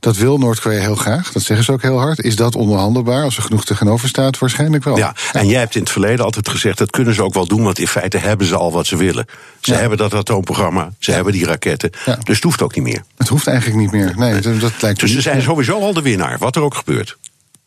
Dat wil Noord-Korea heel graag. Dat zeggen ze ook heel hard. Is dat onderhandelbaar? Als er genoeg tegenover staat, waarschijnlijk wel. Ja, en jij hebt in het verleden altijd gezegd... dat kunnen ze ook wel doen, want in feite hebben ze al wat ze willen. Ze ja. hebben dat atoomprogramma, ze ja. hebben die raketten. Ja. Dus het hoeft ook niet meer. Het hoeft eigenlijk niet meer. Nee, dat, dat lijkt dus ze zijn sowieso al de winnaar, wat er ook gebeurt.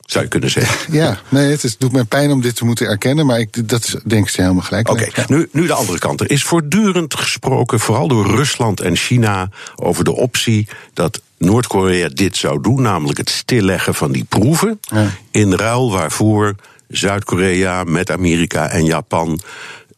Zou je kunnen zeggen. Ja, nee, het is, doet mij pijn om dit te moeten erkennen, maar ik, dat is, denk ik helemaal gelijk. Oké, okay, nu, nu de andere kant. Er is voortdurend gesproken, vooral door Rusland en China, over de optie dat Noord-Korea dit zou doen, namelijk het stilleggen van die proeven. Ja. In ruil waarvoor Zuid-Korea met Amerika en Japan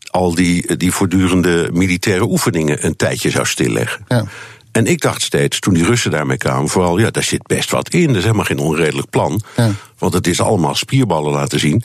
al die, die voortdurende militaire oefeningen een tijdje zou stilleggen. Ja. En ik dacht steeds, toen die Russen daarmee kwamen, vooral, ja, daar zit best wat in. Dat is helemaal geen onredelijk plan. Ja. Want het is allemaal spierballen laten zien.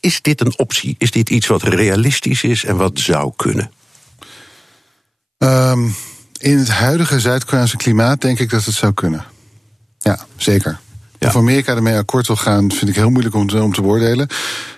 Is dit een optie? Is dit iets wat realistisch is en wat zou kunnen? Um, in het huidige Zuid-Koreaanse klimaat denk ik dat het zou kunnen. Ja, zeker. Ja. Of Amerika ermee akkoord wil gaan, vind ik heel moeilijk om te, om te beoordelen.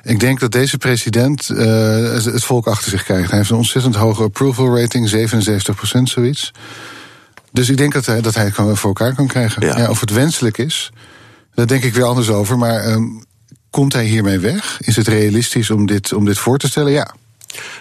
Ik denk dat deze president uh, het volk achter zich krijgt. Hij heeft een ontzettend hoge approval rating, 77% zoiets. Dus ik denk dat hij, dat hij het voor elkaar kan krijgen. Ja. Ja, of het wenselijk is, Daar denk ik weer anders over. Maar ehm, komt hij hiermee weg? Is het realistisch om dit, om dit voor te stellen? Ja.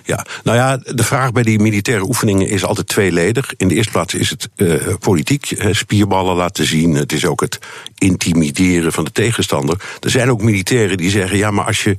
Ja, nou ja, de vraag bij die militaire oefeningen is altijd tweeledig. In de eerste plaats is het uh, politiek, uh, spierballen laten zien. Het is ook het intimideren van de tegenstander. Er zijn ook militairen die zeggen: ja, maar als je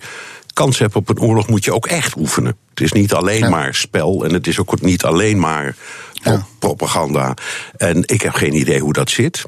kans hebt op een oorlog, moet je ook echt oefenen. Het is niet alleen ja. maar spel en het is ook niet alleen maar ja. propaganda. En ik heb geen idee hoe dat zit.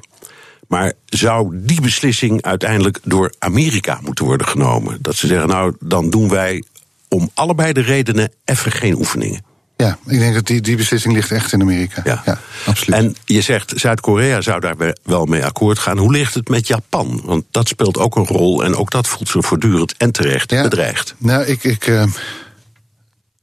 Maar zou die beslissing uiteindelijk door Amerika moeten worden genomen? Dat ze zeggen, nou, dan doen wij om allebei de redenen even geen oefeningen. Ja, ik denk dat die, die beslissing ligt echt in Amerika. Ja. ja absoluut. En je zegt Zuid-Korea zou daar wel mee akkoord gaan. Hoe ligt het met Japan? Want dat speelt ook een rol en ook dat voelt zich voortdurend en terecht ja. bedreigd. Nou, ik, ik, uh,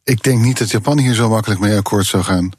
ik denk niet dat Japan hier zo makkelijk mee akkoord zou gaan.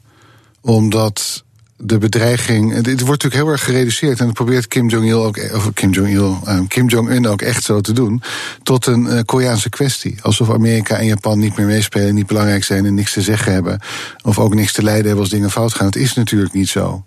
Omdat de bedreiging. Het wordt natuurlijk heel erg gereduceerd. En dat probeert Kim Jong-il ook. Of Kim Jong-il. Um, Kim Jong-un ook echt zo te doen. Tot een uh, Koreaanse kwestie. Alsof Amerika en Japan niet meer meespelen, niet belangrijk zijn en niks te zeggen hebben. Of ook niks te lijden hebben als dingen fout gaan. Het is natuurlijk niet zo.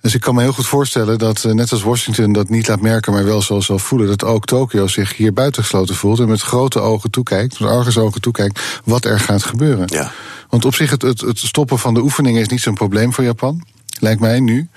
Dus ik kan me heel goed voorstellen dat, uh, net als Washington dat niet laat merken, maar wel zo zal voelen, dat ook Tokio zich hier buitengesloten voelt en met grote ogen toekijkt, met argusogen toekijkt, wat er gaat gebeuren. Ja. Want op zich, het, het, het stoppen van de oefeningen is niet zo'n probleem voor Japan lijkt mij nu.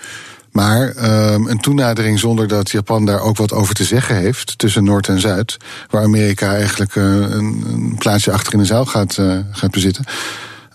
Maar um, een toenadering zonder dat Japan daar ook wat over te zeggen heeft tussen Noord en Zuid, waar Amerika eigenlijk uh, een, een, plaatsje achter in de zaal gaat, uh, gaat bezitten.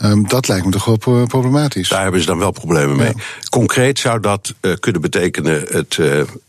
Um, dat lijkt me toch wel problematisch. Daar hebben ze dan wel problemen mee. Ja. Concreet zou dat uh, kunnen betekenen het,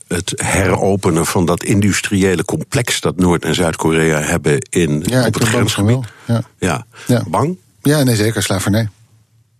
het heropenen van dat industriële complex dat Noord- en Zuid-Korea hebben in, ja, op het grensgebied. Ja. Ja. ja. Bang? Ja, nee, zeker. Slavernij.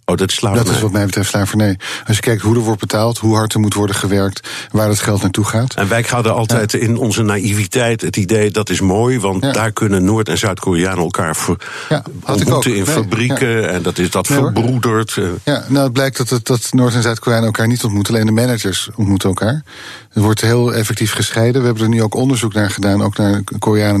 Oh, dat is slavernij. Dat is wat mij betreft slavernij. Als je kijkt hoe er wordt betaald, hoe hard er moet worden gewerkt, waar het geld naartoe gaat. En wij hadden altijd ja. in onze naïviteit het idee dat is mooi, want ja. daar kunnen Noord- en Zuid-Koreanen elkaar ver ja, ontmoeten in nee, fabrieken en dat is dat nee, verbroederd. Ja, nou het blijkt dat, het, dat Noord- en Zuid-Koreanen elkaar niet ontmoeten, alleen de managers ontmoeten elkaar. Het wordt heel effectief gescheiden. We hebben er nu ook onderzoek naar gedaan, ook naar Koreanen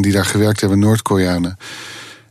die daar gewerkt hebben, Noord-Koreanen.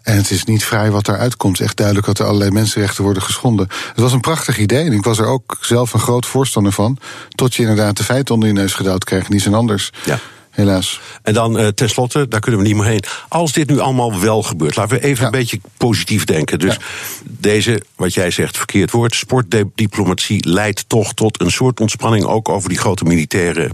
En het is niet vrij wat daaruit komt. Echt duidelijk dat er allerlei mensenrechten worden geschonden. Het was een prachtig idee en ik was er ook zelf een groot voorstander van. Tot je inderdaad de feiten onder je neus gedouwd krijgt. Die zijn anders. Ja. Helaas. En dan uh, tenslotte, daar kunnen we niet meer heen. Als dit nu allemaal wel gebeurt, laten we even ja. een beetje positief denken. Dus ja. deze, wat jij zegt, verkeerd woord, sportdiplomatie leidt toch tot een soort ontspanning ook over die grote militaire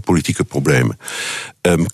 politieke problemen. Um,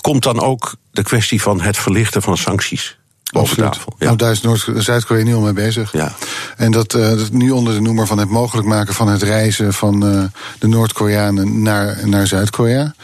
komt dan ook de kwestie van het verlichten van sancties? Tafel. Ja. Nou, daar is Zuid-Korea nu al mee bezig. Ja. En dat, uh, dat nu onder de noemer van het mogelijk maken van het reizen van uh, de Noord-Koreanen naar, naar Zuid-Korea.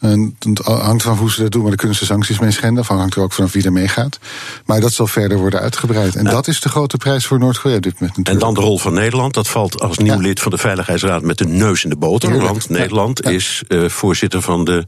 En het hangt van hoe ze dat doen, maar daar kunnen ze sancties mee schenden. Van hangt er ook vanaf wie er meegaat. Maar dat zal verder worden uitgebreid. En ja. dat is de grote prijs voor Noord-Korea op dit moment. Natuurlijk. En dan de rol van Nederland. Dat valt als nieuw ja. lid van de Veiligheidsraad met de neus in de boter. Want Nederland is uh, voorzitter van de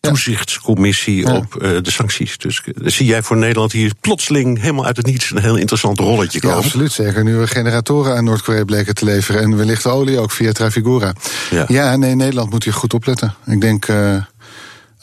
toezichtscommissie ja. op uh, de sancties. Dus uh, zie jij voor Nederland hier plotseling helemaal uit het niets een heel interessant rolletje komen? Ja, absoluut. Zeker nu we generatoren aan Noord-Korea bleken te leveren en wellicht olie ook via Trafigura. Ja, ja nee, Nederland moet hier goed opletten. Ik denk. Uh,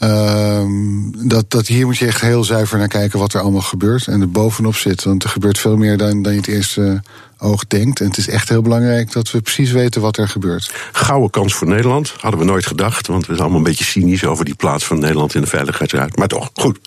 uh, dat, dat hier moet je echt heel zuiver naar kijken wat er allemaal gebeurt. En er bovenop zit. Want er gebeurt veel meer dan, dan je het eerste oog denkt. En het is echt heel belangrijk dat we precies weten wat er gebeurt. Gouden kans voor Nederland. Hadden we nooit gedacht. Want we zijn allemaal een beetje cynisch over die plaats van Nederland in de Veiligheidsraad. Maar toch, goed.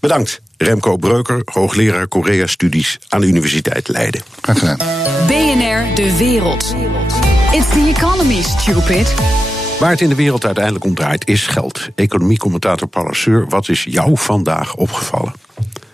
Bedankt. Remco Breuker, hoogleraar Korea-studies aan de Universiteit Leiden. Graag gedaan. BNR De Wereld. It's the economy, stupid. Waar het in de wereld uiteindelijk om draait is geld. Economiecommentator Paul Asseur, wat is jou vandaag opgevallen?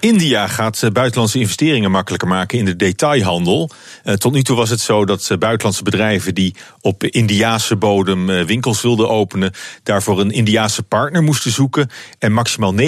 India gaat buitenlandse investeringen makkelijker maken in de detailhandel. Tot nu toe was het zo dat buitenlandse bedrijven die op Indiaanse bodem winkels wilden openen, daarvoor een Indiaanse partner moesten zoeken. En maximaal 49%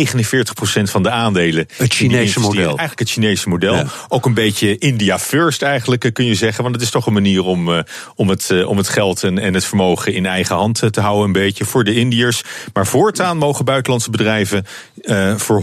van de aandelen. Het Chinese model. Eigenlijk het Chinese model. Ja. Ook een beetje India first eigenlijk kun je zeggen. Want het is toch een manier om, om, het, om het geld en, en het vermogen in eigen hand te houden, een beetje voor de Indiërs. Maar voortaan mogen buitenlandse bedrijven uh, voor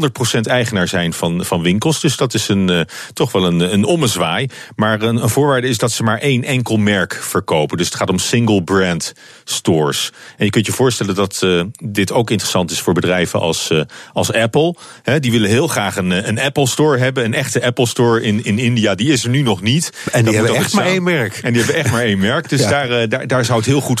100% eigenaar zijn van, van winkels. Dus dat is een, toch wel een, een ommezwaai. Maar een, een voorwaarde is dat ze maar één enkel merk verkopen. Dus het gaat om single brand stores. En je kunt je voorstellen dat dit ook interessant is voor bedrijven als, als Apple. die willen heel graag een, een Apple store hebben. Een echte Apple store in, in India. Die is er nu nog niet. En die hebben echt maar één merk. En die hebben echt maar één merk. Dus daar, daar, daar zou het heel goed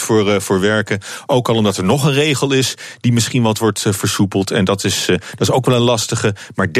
voor, voor werken. Ook al omdat er nog een regel is die misschien wat wordt versoepeld. En dat is, dat is ook wel een lastige. Maar 30%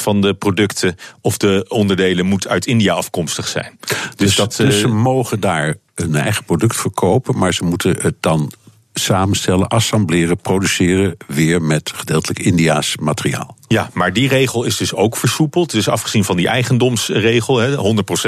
van de producten of de onderdelen moet uit India afkomstig zijn. Dus, dus, dat, dus ze mogen daar een eigen product verkopen, maar ze moeten het dan samenstellen, assembleren, produceren weer met gedeeltelijk Indiaas materiaal. Ja, maar die regel is dus ook versoepeld. Dus afgezien van die eigendomsregel,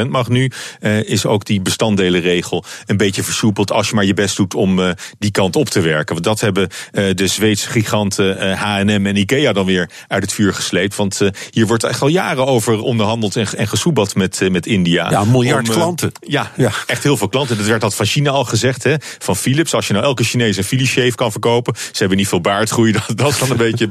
100% mag nu, eh, is ook die bestanddelenregel een beetje versoepeld als je maar je best doet om eh, die kant op te werken. Want dat hebben eh, de Zweedse giganten H&M en Ikea dan weer uit het vuur gesleept. Want hier wordt echt al jaren over onderhandeld en, en gesoebeld met, met India. Ja, een miljard klanten. Ja, ja, echt heel veel klanten. Dat werd dat van China al gezegd, hè, van Philips. Als je nou elke Chinees een Philips shave kan verkopen, ze hebben niet veel baardgroei, dat, dat is dan een beetje het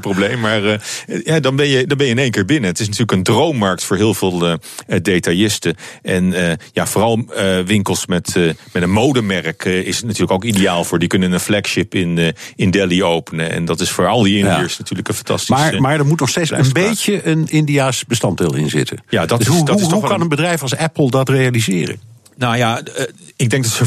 probleem. Maar ja, dan ben, je, dan ben je in één keer binnen. Het is natuurlijk een droommarkt voor heel veel uh, detailisten. En uh, ja, vooral uh, winkels met, met een modemerk is het natuurlijk ook ideaal voor. Die kunnen een flagship in, in Delhi openen. En dat is voor al die Indiërs natuurlijk een fantastisch. Maar, maar er moet nog steeds een beetje een Indiaas bestanddeel in zitten. Ja, dat dus is, hoe, dat hoe, is toch hoe kan een bedrijf als Apple dat realiseren? Nou ja, eh, ik denk dat ze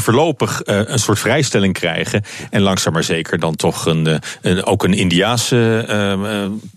voorlopig eh, een soort vrijstelling krijgen. En langzaam maar zeker dan toch een, eh, een ook een Indiaanse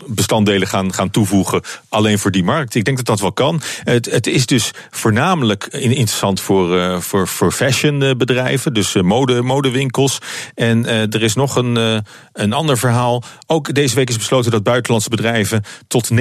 bestanddelen gaan, gaan toevoegen. Alleen voor die markt. Ik denk dat dat wel kan. Het, het is dus voornamelijk interessant voor, voor, voor fashionbedrijven. Dus mode, modewinkels. En er is nog een, een ander verhaal. Ook deze week is besloten dat buitenlandse bedrijven tot 49%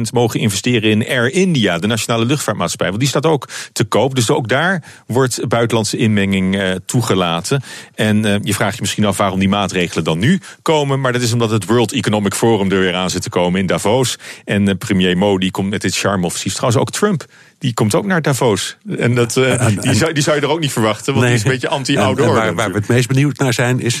mogen investeren in Air India, de nationale luchtvaartmaatschappij. Want die staat ook te koop. Dus ook daar daar wordt buitenlandse inmenging uh, toegelaten. En uh, je vraagt je misschien af waarom die maatregelen dan nu komen. Maar dat is omdat het World Economic Forum er weer aan zit te komen in Davos. En uh, premier Modi komt met dit charme-offensief. Trouwens ook Trump die komt ook naar Davos. En dat, uh, die, zou, die zou je er ook niet verwachten, want nee. die is een beetje anti-oude orde. Waar, waar we het meest benieuwd naar zijn, is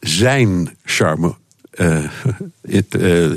zijn charme. Uh, it, uh,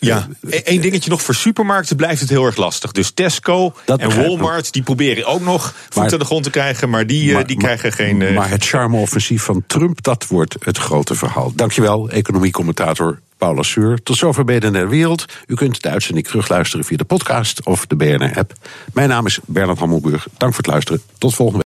ja, één dingetje nog. Voor supermarkten blijft het heel erg lastig. Dus Tesco en Walmart, die proberen ook nog voet aan de grond te krijgen. Maar die, maar, die krijgen geen... Uh... Maar het charme-offensief van Trump, dat wordt het grote verhaal. Dankjewel, economiecommentator Paula Suur. Tot zover BNR Wereld. U kunt de uitzending terugluisteren via de podcast of de BNR-app. Mijn naam is Bernard Hammelburg. Dank voor het luisteren. Tot volgende week.